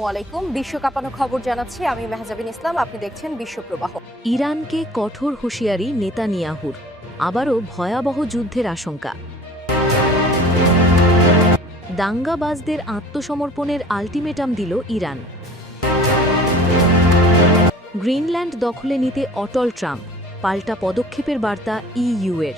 আসসালামু আলাইকুম। বিশ্ব খবর জানাচ্ছি আমি মেহজাবিন ইসলাম। আপনি দেখছেন বিশ্বপ্রবাহ ইরানকে কঠোর হুঁশিয়ারি নেতানিয়াহুর। আবারও ভয়াবহ যুদ্ধের আশঙ্কা। দাঙ্গাবাজদের আত্মসমর্পণের আলটিমেটাম দিল ইরান। গ্রিনল্যান্ড দখলে নিতে অটল ট্রাম্প। পাল্টা পদক্ষেপের বার্তা ইইউ এর।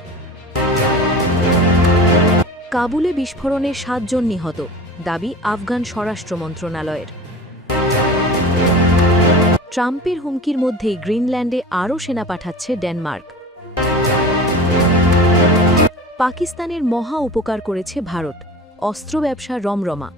কাবুলে বিস্ফোরণে সাতজন নিহত। দাবি আফগান স্বরাষ্ট্র মন্ত্রণালয়ের ট্রাম্পের হুমকির মধ্যেই গ্রিনল্যান্ডে আরও সেনা পাঠাচ্ছে ডেনমার্ক। পাকিস্তানের মহা উপকার করেছে ভারত। অস্ত্র ব্যবসা রমরমা।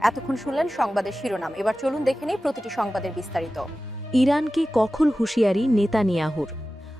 এতক্ষণ শুনলেন সংবাদের শিরোনাম। এবার চলুন দেখে নিই প্রতিটি সংবাদের বিস্তারিত। ইরানকে কখল হুঁশিয়ারি নেতানিয়াহুর।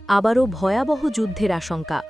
আবারও ভয়াবহ যুদ্ধের আশঙ্কা।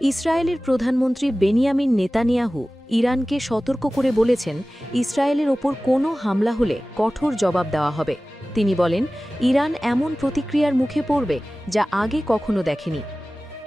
ইসরায়েলের প্রধানমন্ত্রী বেনিয়ামিন নেতানিয়াহু ইরানকে সতর্ক করে বলেছেন, ইসরায়েলের ওপর কোনো হামলা হলে কঠোর জবাব দেওয়া হবে। তিনি বলেন, ইরান এমন প্রতিক্রিয়ার মুখে পড়বে যা আগে কখনো দেখেনি।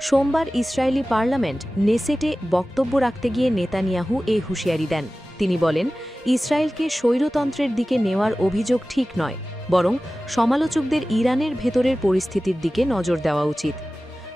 সোমবার ইসরায়েলি পার্লামেন্ট নেসেটে বক্তব্য রাখতে গিয়ে নেতানিয়াহু এই হুঁশিয়ারি দেন। তিনি বলেন, ইসরায়েলকে স্বৈরতন্ত্রের দিকে নেওয়ার অভিযোগ ঠিক নয়, বরং সমালোচকদের ইরানের ভেতরের পরিস্থিতির দিকে নজর দেওয়া উচিত।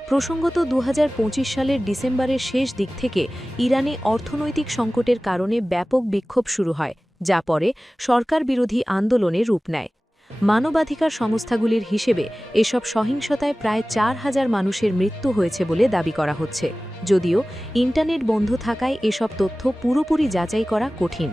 প্রসঙ্গত দু হাজার পঁচিশ সালের ডিসেম্বরের শেষ দিক থেকে ইরানে অর্থনৈতিক সংকটের কারণে ব্যাপক বিক্ষোভ শুরু হয়, যা পরে সরকার বিরোধী আন্দোলনে রূপ নেয়। মানবাধিকার সংস্থাগুলির হিসেবে এসব সহিংসতায় প্রায় চার হাজার মানুষের মৃত্যু হয়েছে বলে দাবি করা হচ্ছে। যদিও ইন্টারনেট বন্ধ থাকায় এসব তথ্য পুরোপুরি যাচাই করা কঠিন।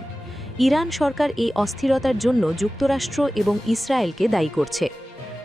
ইরান সরকার এই অস্থিরতার জন্য যুক্তরাষ্ট্র এবং ইসরায়েলকে দায়ী করছে।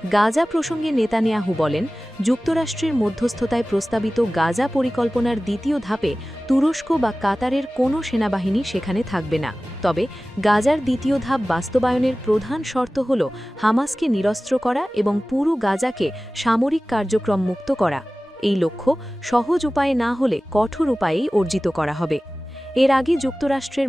গাজা প্রসঙ্গে নেতানিয়াহু বলেন, যুক্তরাষ্ট্রের মধ্যস্থতায় প্রস্তাবিত গাজা পরিকল্পনার দ্বিতীয় ধাপে তুরস্ক বা কাতারের কোনো সেনাবাহিনী সেখানে থাকবে না। তবে গাজার দ্বিতীয় ধাপ বাস্তবায়নের প্রধান শর্ত হল হামাসকে নিরস্ত্র করা এবং পুরো গাজাকে সামরিক কার্যক্রম মুক্ত করা। এই লক্ষ্য সহজ উপায়ে না হলে কঠোর উপায়েই অর্জিত করা হবে। এর আগে যুক্তরাষ্ট্রের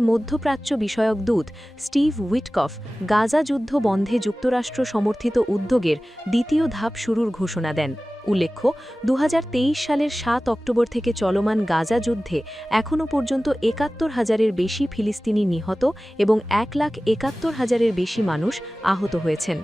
মধ্যপ্রাচ্য বিষয়ক দূত স্টিভ উইটকফ গাজা যুদ্ধ বন্ধে যুক্তরাষ্ট্র সমর্থিত উদ্যোগের দ্বিতীয় ধাপ শুরুর ঘোষণা দেন। উল্লেখ্য, দুহাজার তেইশ সালের সাত অক্টোবর থেকে চলমান গাজা যুদ্ধে এখনও পর্যন্ত একাত্তর হাজারের বেশি ফিলিস্তিনি নিহত এবং এক লাখ একাত্তর হাজারের বেশি মানুষ আহত হয়েছেন।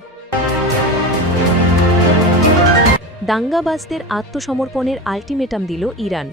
দাঙ্গাবাজদের আত্মসমর্পণের আলটিমেটাম দিল ইরান।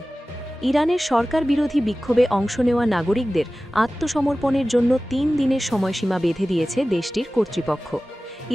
ইরানের সরকার বিরোধী বিক্ষোভে অংশ নেওয়া নাগরিকদের আত্মসমর্পণের জন্য তিন দিনের সময়সীমা বেঁধে দিয়েছে দেশটির কর্তৃপক্ষ।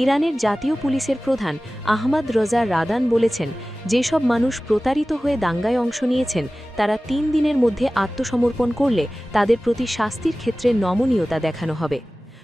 ইরানের জাতীয় পুলিশের প্রধান আহমদ রজা রাদান বলেছেন, যেসব মানুষ প্রতারিত হয়ে দাঙ্গায় অংশ নিয়েছেন, তারা তিন দিনের মধ্যে আত্মসমর্পণ করলে তাদের প্রতি শাস্তির ক্ষেত্রে নমনীয়তা দেখানো হবে।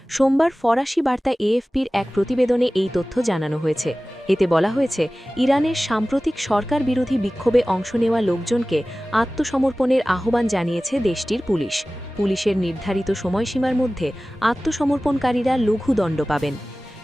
সোমবার ফরাসি বার্তা এএফপির এক প্রতিবেদনে এই তথ্য জানানো হয়েছে। এতে বলা হয়েছে, ইরানের সাম্প্রতিক সরকার বিরোধী বিক্ষোভে অংশ নেওয়া লোকজনকে আত্মসমর্পণের আহ্বান জানিয়েছে দেশটির পুলিশ। পুলিশের নির্ধারিত সময়সীমার মধ্যে আত্মসমর্পণকারীরা লঘু দণ্ড পাবেন।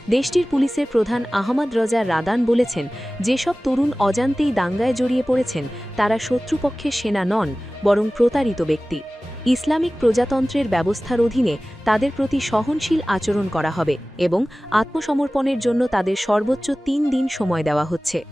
দেশটির পুলিশের প্রধান আহমদ রজা রাদান বলেছেন, যেসব তরুণ অজান্তেই দাঙ্গায় জড়িয়ে পড়েছেন, তারা শত্রুপক্ষের সেনা নন, বরং প্রতারিত ব্যক্তি। ইসলামিক প্রজাতন্ত্রের ব্যবস্থার অধীনে তাদের প্রতি সহনশীল আচরণ করা হবে এবং আত্মসমর্পণের জন্য তাদের সর্বোচ্চ তিন দিন সময় দেওয়া হচ্ছে।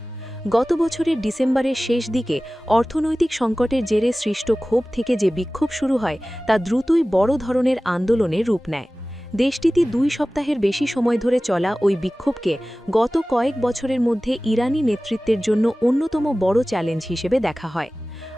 গত বছরের ডিসেম্বরের শেষ দিকে অর্থনৈতিক সংকটের জেরে সৃষ্ট ক্ষোভ থেকে যে বিক্ষোভ শুরু হয়, তা দ্রুতই বড় ধরনের আন্দোলনে রূপ নেয়। দেশটিতে দুই সপ্তাহের বেশি সময় ধরে চলা ওই বিক্ষোভকে গত কয়েক বছরের মধ্যে ইরানি নেতৃত্বের জন্য অন্যতম বড় চ্যালেঞ্জ হিসেবে দেখা হয়।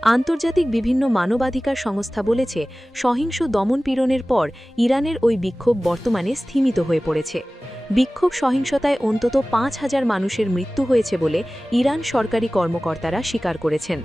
আন্তর্জাতিক বিভিন্ন মানবাধিকার সংস্থা বলেছে, সহিংস দমনপীড়নের পর ইরানের ওই বিক্ষোভ বর্তমানে স্থিমিত হয়ে পড়েছে। বিক্ষোভ সহিংসতায় অন্তত পাঁচ হাজার মানুষের মৃত্যু হয়েছে বলে ইরান সরকারি কর্মকর্তারা স্বীকার করেছেন।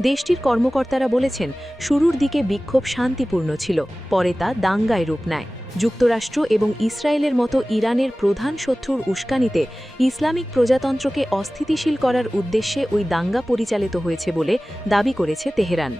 দেশটির কর্মকর্তারা বলেছেন, শুরুর দিকে বিক্ষোভ শান্তিপূর্ণ ছিল, পরে তা দাঙ্গায় রূপ নেয়। যুক্তরাষ্ট্র এবং ইসরায়েলের মতো ইরানের প্রধান শত্রুর উস্কানিতে ইসলামিক প্রজাতন্ত্রকে অস্থিতিশীল করার উদ্দেশ্যে ওই দাঙ্গা পরিচালিত হয়েছে বলে দাবি করেছে তেহরান।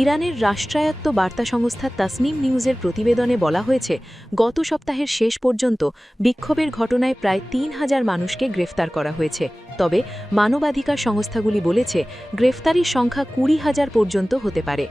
ইরানের রাষ্ট্রায়ত্ত বার্তা সংস্থা তাসনিম নিউজের প্রতিবেদনে বলা হয়েছে, গত সপ্তাহের শেষ পর্যন্ত বিক্ষোভের ঘটনায় প্রায় তিন হাজার মানুষকে গ্রেফতার করা হয়েছে। তবে মানবাধিকার সংস্থাগুলি বলেছে, গ্রেফতারির সংখ্যা কুড়ি হাজার পর্যন্ত হতে পারে।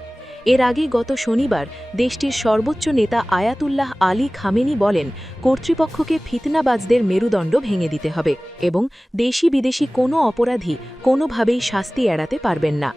এর আগে গত শনিবার দেশটির সর্বোচ্চ নেতা আয়াতুল্লাহ আলী খামেনি বলেন, কর্তৃপক্ষকে ফিতনাবাজদের মেরুদণ্ড ভেঙে দিতে হবে এবং দেশি বিদেশি কোনো অপরাধী কোনোভাবেই শাস্তি এড়াতে পারবেন না।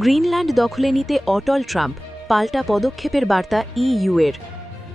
গ্রিনল্যান্ড দখলে নিতে অটল ট্রাম্প, পাল্টা পদক্ষেপের বার্তা ইইউয়ের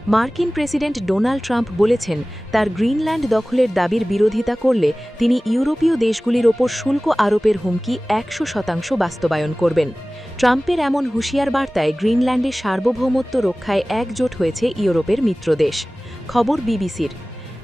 মার্কিন প্রেসিডেন্ট ডোনাল্ড ট্রাম্প বলেছেন, তার গ্রিনল্যান্ড দখলের দাবির বিরোধিতা করলে তিনি ইউরোপীয় দেশগুলির ওপর শুল্ক আরোপের হুমকি একশো শতাংশ বাস্তবায়ন করবেন। ট্রাম্পের এমন হুঁশিয়ার বার্তায় গ্রিনল্যান্ডের সার্বভৌমত্ব রক্ষায় একজোট হয়েছে ইউরোপের মিত্রদেশ। খবর বিবিসির।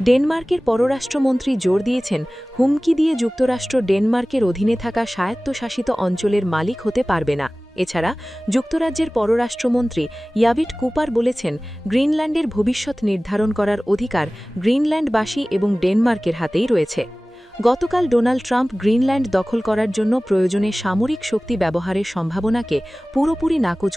ডেনমার্কের পররাষ্ট্রমন্ত্রী জোর দিয়েছেন হুমকি দিয়ে যুক্তরাষ্ট্র ডেনমার্কের অধীনে থাকা স্বায়ত্তশাসিত অঞ্চলের মালিক হতে পারবে না। এছাড়া যুক্তরাজ্যের পররাষ্ট্রমন্ত্রী ইয়াবিট কুপার বলেছেন, গ্রিনল্যান্ডের ভবিষ্যৎ নির্ধারণ করার অধিকার গ্রিনল্যান্ডবাসী এবং ডেনমার্কের হাতেই রয়েছে। গতকাল ডোনাল্ড ট্রাম্প গ্রিনল্যান্ড দখল করার জন্য প্রয়োজনে সামরিক শক্তি ব্যবহারের সম্ভাবনাকে পুরোপুরি নাকচ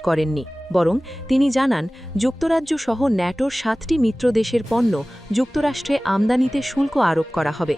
করেননি, বরং তিনি জানান, যুক্তরাজ্য সহ ন্যাটোর সাতটি মিত্র দেশের পণ্য যুক্তরাষ্ট্রে আমদানিতে শুল্ক আরোপ করা হবে।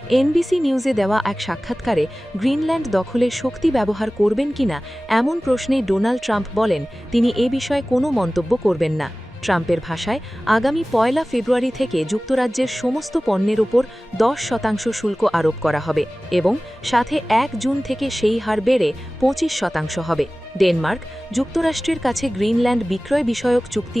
এনবিসি নিউজে দেওয়া এক সাক্ষাৎকারে গ্রিনল্যান্ড দখলের শক্তি ব্যবহার করবেন কিনা এমন প্রশ্নে ডোনাল্ড ট্রাম্প বলেন, তিনি এ বিষয়ে কোনো মন্তব্য করবেন না। ট্রাম্পের ভাষায়, আগামী পয়লা ফেব্রুয়ারি থেকে যুক্তরাজ্যের সমস্ত পণ্যের উপর দশ শতাংশ শুল্ক আরোপ করা হবে এবং সাথে এক জুন থেকে সেই হার বেড়ে পঁচিশ শতাংশ হবে। ডেনমার্ক, যুক্তরাষ্ট্রের কাছে গ্রিনল্যান্ড বিক্রয় বিষয়ক চুক্তি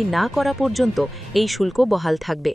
না করা পর্যন্ত এই শুল্ক বহাল থাকবে।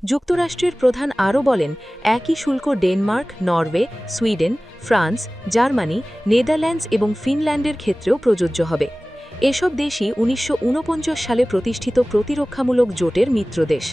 যুক্তরাষ্ট্রের প্রধান আরও বলেন, একই শুল্ক Denmark, Norway, Sweden, France, Germany, Netherlands এবং ফিনল্যান্ডের ক্ষেত্রেও প্রযোজ্য হবে। এসব দেশই উনিশশো ঊনপঞ্চাশ সালে প্রতিষ্ঠিত প্রতিরক্ষামূলক জোটের মিত্রদেশ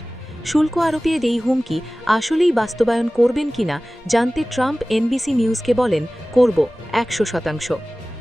শুল্ক আরোপের এই হুমকি আসলেই বাস্তবায়ন করবেন কিনা জানতে ট্রাম্প এনবিসি নিউজকে বলেন, করব, একশো শতাংশ।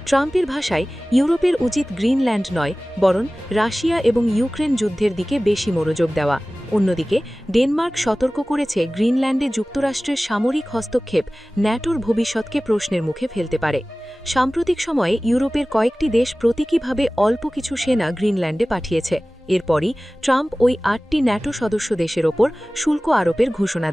ট্রাম্পের ভাষায়, ইউরোপের উচিত গ্রিনল্যান্ড নয়, বরং রাশিয়া এবং ইউক্রেন যুদ্ধের দিকে বেশি মনোযোগ দেওয়া। অন্যদিকে, ডেনমার্ক সতর্ক করেছে গ্রিনল্যান্ডে যুক্তরাষ্ট্রের সামরিক হস্তক্ষেপ ন্যাটোর ভবিষ্যৎকে প্রশ্নের মুখে ফেলতে পারে। সাম্প্রতিক সময়ে ইউরোপের কয়েকটি দেশ প্রতীকীভাবে অল্প কিছু সেনা গ্রিনল্যান্ডে পাঠিয়েছে। এরপরই ট্রাম্প ওই আটটি ন্যাটো সদস্য দেশের ওপর শুল্ক আরোপের ঘোষণা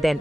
দেন।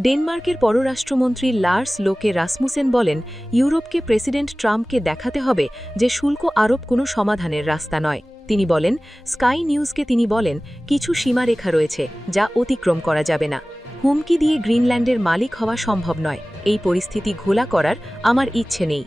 ডেনমার্কের পররাষ্ট্রমন্ত্রী লার্স লোকে রাসমুসেন বলেন, ইউরোপকে প্রেসিডেন্ট ট্রাম্পকে দেখাতে হবে যে শুল্ক আরোপ কোনো সমাধানের রাস্তা নয়। তিনি বলেন, স্কাই নিউজকে তিনি বলেন, কিছু সীমারেখা রয়েছে যা অতিক্রম করা যাবে না। হুমকি দিয়ে গ্রিনল্যান্ডের মালিক হওয়া সম্ভব নয়। এই পরিস্থিতি ঘোলা করার আমার ইচ্ছে নেই।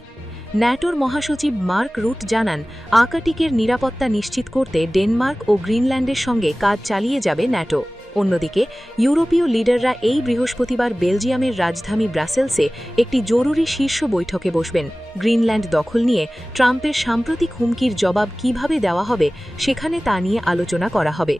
ন্যাটোর মহাসচিব মার্ক রুট জানান আকাটিকের নিরাপত্তা নিশ্চিত করতে ডেনমার্ক ও গ্রিনল্যান্ডের সঙ্গে কাজ চালিয়ে যাবে ন্যাটো। অন্যদিকে, ইউরোপীয় লিডাররা এই বৃহস্পতিবার বেলজিয়ামের রাজধানী ব্রাসেলসে একটি জরুরি শীর্ষ বৈঠকে বসবেন। গ্রিনল্যান্ড দখল নিয়ে ট্রাম্পের সাম্প্রতিক হুমকির জবাব কীভাবে দেওয়া হবে সেখানে তা নিয়ে আলোচনা করা হবে।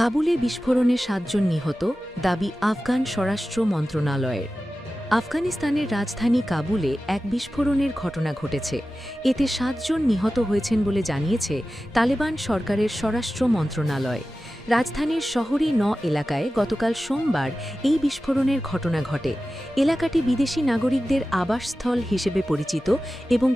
কাবুলে বিস্ফোরণে সাতজন নিহত, দাবি আফগান স্বরাষ্ট্র মন্ত্রণালয়ের। আফগানিস্তানের রাজধানী কাবুলে এক বিস্ফোরণের ঘটনা ঘটেছে। এতে সাতজন নিহত হয়েছেন বলে জানিয়েছে তালেবান সরকারের স্বরাষ্ট্র মন্ত্রণালয়। রাজধানীর শহরী ন এলাকায় গতকাল সোমবার এই বিস্ফোরণের ঘটনা ঘটে। এলাকাটি বিদেশি নাগরিকদের আবাসস্থল হিসেবে পরিচিত এবং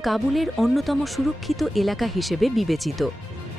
কাবুলের অন্যতম সুরক্ষিত এলাকা হিসেবে বিবেচিত।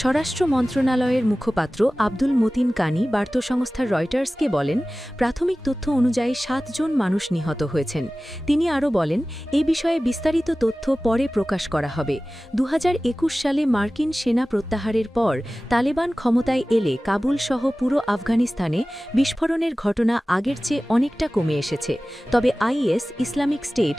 স্বরাষ্ট্র মন্ত্রণালয়ের মুখপাত্র আব্দুল মতিন কানি বার্তা সংস্থা রয়টার্সকে বলেন, প্রাথমিক তথ্য অনুযায়ী সাতজন মানুষ নিহত হয়েছেন। তিনি আরও বলেন, এ বিষয়ে বিস্তারিত তথ্য পরে প্রকাশ করা হবে। দু হাজার একুশ সালে মার্কিন সেনা প্রত্যাহারের পর তালেবান ক্ষমতায় এলে কাবুল সহ পুরো আফগানিস্তানে বিস্ফোরণের ঘটনা আগের চেয়ে অনেকটা কমে এসেছে। তবে আইএস, ইসলামিক স্টেট,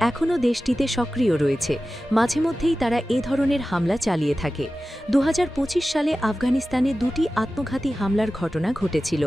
এখনও দেশটিতে সক্রিয় রয়েছে। মাঝে মধ্যেই তারা এ ধরনের হামলা চালিয়ে থাকে। দু সালে আফগানিস্তানে দুটি আত্মঘাতী হামলার ঘটনা ঘটেছিল।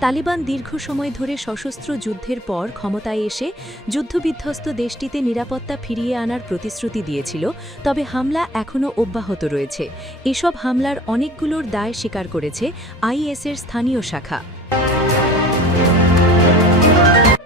তালিবান দীর্ঘ সময় ধরে সশস্ত্র যুদ্ধের পর ক্ষমতায় এসে যুদ্ধবিধ্বস্ত দেশটিতে নিরাপত্তা ফিরিয়ে আনার প্রতিশ্রুতি দিয়েছিল, তবে হামলা এখনও অব্যাহত রয়েছে। এসব হামলার অনেকগুলোর দায় স্বীকার করেছে আইএসের স্থানীয় শাখা।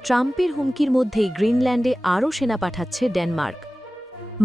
ট্রাম্পের হুমকির মধ্যেই গ্রিনল্যান্ডে আরও সেনা পাঠাচ্ছে ডেনমার্ক।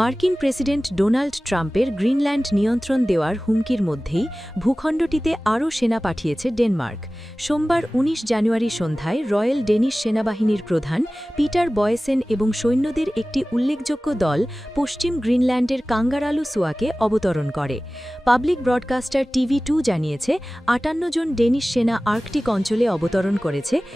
মার্কিন প্রেসিডেন্ট ডোনাল্ড ট্রাম্পের গ্রিনল্যান্ড নিয়ন্ত্রণ দেওয়ার হুমকির মধ্যেই ভূখণ্ডটিতে আরও সেনা পাঠিয়েছে ডেনমার্ক। সোমবার ১৯ জানুয়ারি সন্ধ্যায় রয়্যাল ডেনিশ সেনাবাহিনীর প্রধান পিটার বয়েসেন এবং সৈন্যদের একটি উল্লেখযোগ্য দল পশ্চিম গ্রিনল্যান্ডের কাঙ্গারালু সুয়াকে অবতরণ করে। পাবলিক ব্রডকাস্টার টিভি টু জানিয়েছে, আটান্ন জন ডেনিশ সেনা আর্কটিক অঞ্চলে অবতরণ করেছে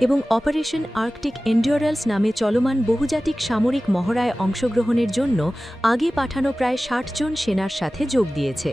এবং অপারেশন আর্কটিক এন্ডিওরালস নামে চলমান বহুজাতিক সামরিক মহড়ায় অংশগ্রহণের জন্য আগে পাঠানো প্রায় ষাট জন সেনার সাথে যোগ দিয়েছে।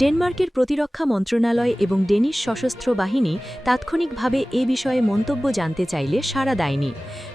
ডেনমার্কের প্রতিরক্ষা মন্ত্রণালয় এবং ডেনিশ সশস্ত্র বাহিনী তাৎক্ষণিকভাবে এ বিষয়ে মন্তব্য জানতে চাইলে সাড়া দেয়নি।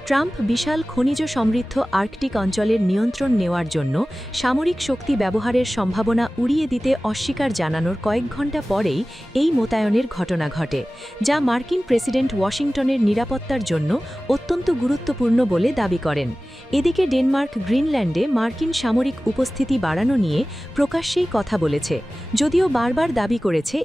ট্রাম্প বিশাল খনিজ সমৃদ্ধ আর্কটিক অঞ্চলের নিয়ন্ত্রণ নেওয়ার জন্য সামরিক শক্তি ব্যবহারের সম্ভাবনা উড়িয়ে দিতে অস্বীকার জানানোর কয়েক ঘণ্টা পরেই এই মোতায়নের ঘটনা ঘটে, যা মার্কিন প্রেসিডেন্ট ওয়াশিংটনের নিরাপত্তার জন্য অত্যন্ত গুরুত্বপূর্ণ বলে দাবি করেন। এদিকে ডেনমার্ক গ্রিনল্যান্ডে মার্কিন সামরিক উপস্থিতি বাড়ানো নিয়ে প্রকাশ্যেই কথা বলেছে। যদিও বারবার দাবি করেছে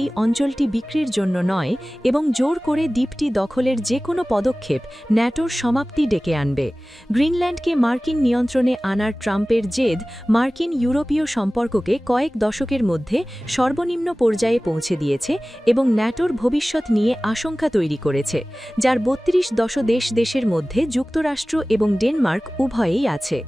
এই অঞ্চলটি বিক্রির জন্য নয় এবং জোর করে দ্বীপটি দখলের যে কোনো পদক্ষেপ ন্যাটোর সমাপ্তি ডেকে আনবে। গ্রিনল্যান্ডকে মার্কিন নিয়ন্ত্রণে আনার ট্রাম্পের জেদ মার্কিন ইউরোপীয় সম্পর্ককে কয়েক দশকের মধ্যে সর্বনিম্ন পর্যায়ে পৌঁছে দিয়েছে এবং ন্যাটোর ভবিষ্যৎ নিয়ে আশঙ্কা তৈরি করেছে, যার বত্রিশ দশ দেশ দেশের মধ্যে যুক্তরাষ্ট্র এবং ডেনমার্ক উভয়েই আছে।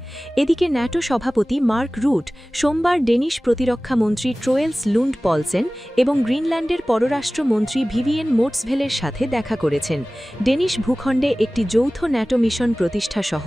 এদিকে ন্যাটো সভাপতি মার্ক রুট, সোমবার ডেনিশ প্রতিরক্ষামন্ত্রী ট্রোয়েলস লুন্ড পলসেন এবং গ্রিনল্যান্ডের পররাষ্ট্রমন্ত্রী ভিভিয়েন মোটসভেলের সাথে দেখা করেছেন। ডেনিশ ভূখণ্ডে একটি যৌথ ন্যাটো মিশন প্রতিষ্ঠাসহ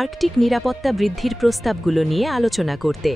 আর্কটিক নিরাপত্তা বৃদ্ধির প্রস্তাবগুলো নিয়ে আলোচনা করতে।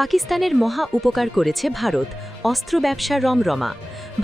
পাকিস্তানের মহা উপকার করেছে ভারত। অস্ত্র ব্যবসা রমরমা।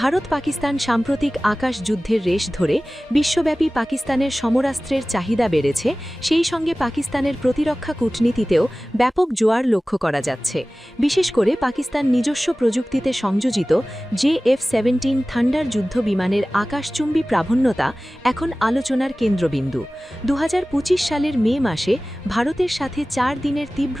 ভারত পাকিস্তান সাম্প্রতিক আকাশ যুদ্ধের রেশ ধরে বিশ্বব্যাপী পাকিস্তানের সমরাস্ত্রের চাহিদা বেড়েছে, সেই সঙ্গে পাকিস্তানের প্রতিরক্ষা কূটনীতিতেও ব্যাপক জোয়ার লক্ষ্য করা যাচ্ছে। বিশেষ করে পাকিস্তান নিজস্ব প্রযুক্তিতে সংযোজিত জে এফ সেভেন্টিন থান্ডার যুদ্ধ বিমানের আকাশচুম্বী প্রাধান্যতা এখন আলোচনার কেন্দ্রবিন্দু। দু হাজার পঁচিশ সালের মে মাসে ভারতের সাথে চার দিনের তীব্র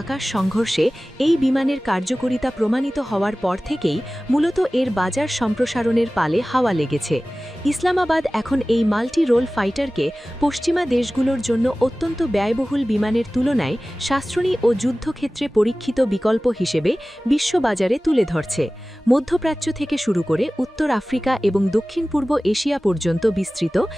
আকাশ সংঘর্ষে এই বিমানের কার্যকরিতা প্রমাণিত হওয়ার পর থেকেই মূলত এর বাজার সম্প্রসারণের পালে হাওয়া লেগেছে। ইসলামাবাদ এখন এই মাল্টি রোল ফাইটারকে পশ্চিমা দেশগুলোর জন্য অত্যন্ত ব্যয়বহুল বিমানের তুলনায় সাশ্রয়ী ও যুদ্ধক্ষেত্রে পরীক্ষিত বিকল্প হিসেবে বিশ্ববাজারে তুলে ধরছে। মধ্যপ্রাচ্য থেকে শুরু করে উত্তর আফ্রিকা এবং দক্ষিণ পূর্ব এশিয়া পর্যন্ত বিস্তৃত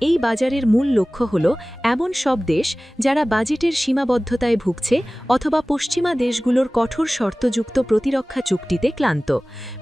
এই বাজারের মূল লক্ষ্য হল এমন সব দেশ যারা বাজেটের সীমাবদ্ধতায় ভুগছে অথবা পশ্চিমা দেশগুলোর কঠোর শর্তযুক্ত প্রতিরক্ষা চুক্তিতে ক্লান্ত।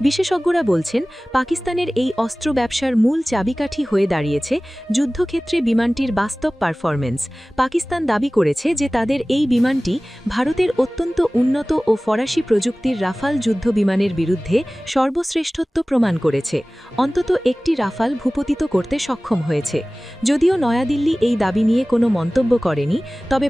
বিশেষজ্ঞরা বলছেন, পাকিস্তানের এই অস্ত্র ব্যবসার মূল চাবিকাঠি হয়ে দাঁড়িয়েছে যুদ্ধক্ষেত্রে বিমানটির বাস্তব পারফরমেন্স পাকিস্তান দাবি করেছে যে তাদের এই বিমানটি ভারতের অত্যন্ত উন্নত ও ফরাসি প্রযুক্তির রাফাল যুদ্ধ বিমানের বিরুদ্ধে সর্বশ্রেষ্ঠত্ব প্রমাণ করেছে। অন্তত একটি রাফাল ভূপতিত করতে সক্ষম হয়েছে। যদিও নয়াদিল্লি এই দাবি নিয়ে কোনো মন্তব্য করেনি, তবে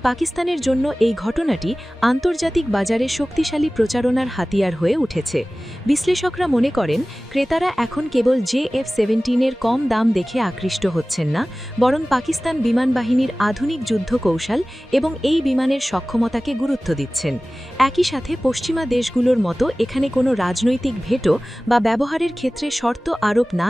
পাকিস্তানের জন্য এই ঘটনাটি আন্তর্জাতিক বাজারে শক্তিশালী প্রচারণার হাতিয়ার হয়ে উঠেছে। বিশ্লেষকরা মনে করেন, ক্রেতারা এখন কেবল জে এফ সেভেন্টিনের কম দাম দেখে আকৃষ্ট হচ্ছেন না, বরং পাকিস্তান বিমান বাহিনীর আধুনিক যুদ্ধ কৌশল এবং এই বিমানের সক্ষমতাকে গুরুত্ব দিচ্ছেন। একই সাথে পশ্চিমা দেশগুলোর মতো এখানে কোনো রাজনৈতিক ভেটো বা ব্যবহারের ক্ষেত্রে শর্ত আরোপ না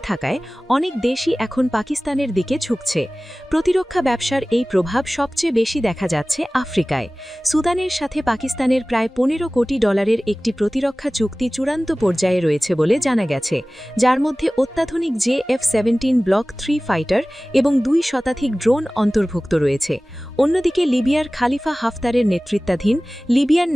থাকায় অনেক দেশই এখন পাকিস্তানের দিকে ঝুঁকছে। প্রতিরক্ষা ব্যবসার এই প্রভাব সবচেয়ে বেশি দেখা যাচ্ছে আফ্রিকায়। সুদানের সাথে পাকিস্তানের প্রায় পনেরো কোটি ডলারের একটি প্রতিরক্ষা চুক্তি চূড়ান্ত পর্যায়ে রয়েছে বলে জানা গেছে, যার মধ্যে অত্যাধুনিক J F seventeen block three fighter এবং দুই শতাধিক ড্রোন অন্তর্ভুক্ত রয়েছে। অন্যদিকে লিবিয়ার খালিফা হাফতারের নেতৃত্বাধীন লিবিয়ান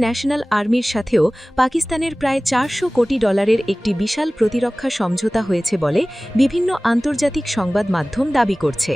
ন্যাশনাল আর্মির সাথেও পাকিস্তানের প্রায় চারশো কোটি ডলারের একটি বিশাল প্রতিরক্ষা সমঝোতা হয়েছে বলে বিভিন্ন আন্তর্জাতিক সংবাদ মাধ্যম দাবি করছে।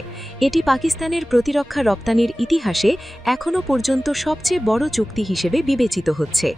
এটি পাকিস্তানের প্রতিরক্ষা রপ্তানির ইতিহাসে এখনও পর্যন্ত সবচেয়ে বড় চুক্তি হিসেবে বিবেচিত হচ্ছে।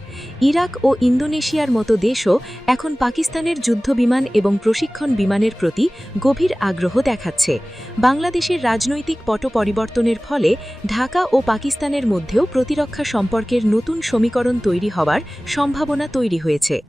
ইরাক ও ইন্দোনেশিয়ার মতো দেশও এখন পাকিস্তানের যুদ্ধবিমান এবং প্রশিক্ষণ বিমানের প্রতি গভীর আগ্রহ দেখাচ্ছে। বাংলাদেশের রাজনৈতিক পট পরিবর্তনের ফলে ঢাকা ও পাকিস্তানের মধ্যেও প্রতিরক্ষা সম্পর্কের নতুন সমীকরণ তৈরি হওয়ার সম্ভাবনা তৈরি হয়েছে।